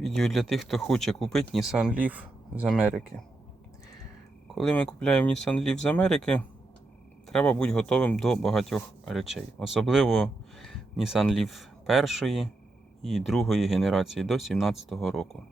Відео для тих, хто хоче купити Nissan Leaf з Америки. Коли ми купуємо Nissan Leaf з Америки, треба бути готовим до багатьох речей. Особливо Nissan Leaf першої і другої генерації до 2017 року.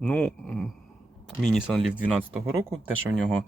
Ну, мій Nissan Leaf 12 року, те, що в нього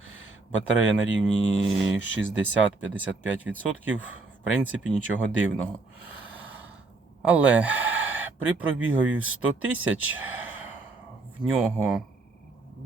батарея на рівні 60-55%, в принципі, нічого дивного. Але при пробігові 100 тисяч в нього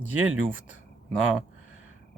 є люфт на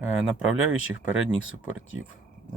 е, направляючих передніх супортів.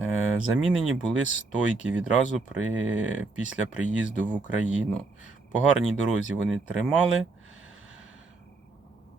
Е, Замінені були стойки відразу при, після приїзду в Україну. По гарній дорозі вони тримали.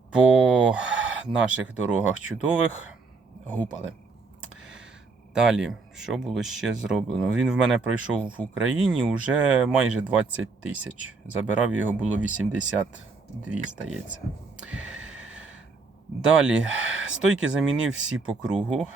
По наших дорогах чудових гупали. Далі, що було ще зроблено? Він в мене пройшов в Україні вже майже 20 тисяч. Забирав його було 82, здається. Далі, стойки замінив всі по кругу.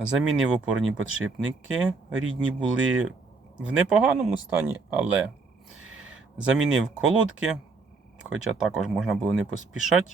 Замінив опорні подшипники. Рідні були в непоганому стані, але замінив колодки, хоча також можна було не поспішати.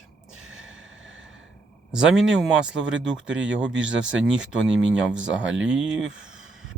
Замінив масло в редукторі, його більш за все ніхто не міняв взагалі.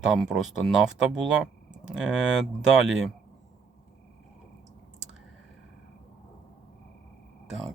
Там просто нафта була. Е, Далі. Так.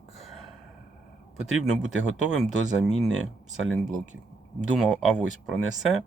Потрібно бути готовим до заміни салінблоків. Думав, авось пронесе.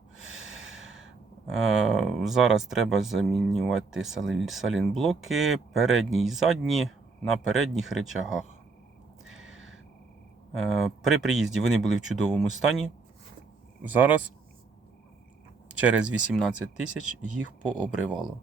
Е, Зараз треба замінювати салінблоки передні і задні на передніх речагах. Е, При приїзді вони були в чудовому стані. Зараз через 18 тисяч їх пообривало.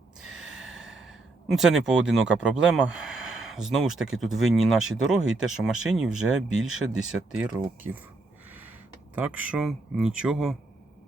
Ну, це не поодинока проблема. Знову ж таки, тут винні наші дороги і те, що машині вже більше 10 років. Так що нічого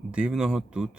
дивного тут,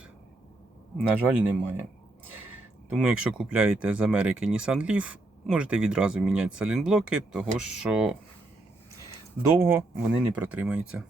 на жаль, немає. Тому, якщо купляєте з Америки Nissan Leaf, можете відразу міняти салінблоки, того що довго вони не протримаються.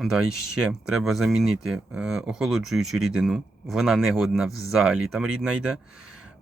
Да, і ще треба замінити е, охолоджуючу рідину. Вона не годна взагалі там рідна йде.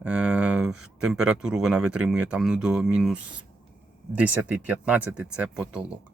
Е, температуру вона витримує там ну, до мінус 10-15 це потолок.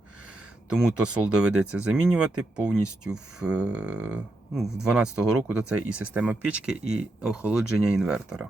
Тому тосол доведеться замінювати повністю в, е, ну, в 12 року то це і система печки, і охолодження інвертора.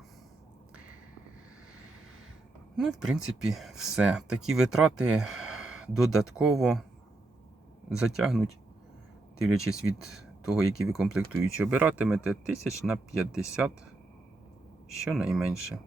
Ну, в принципі, все. Такі витрати додатково затягнуть, дивлячись від того, які ви комплектуючі обиратимете, тисяч на 50 щонайменше.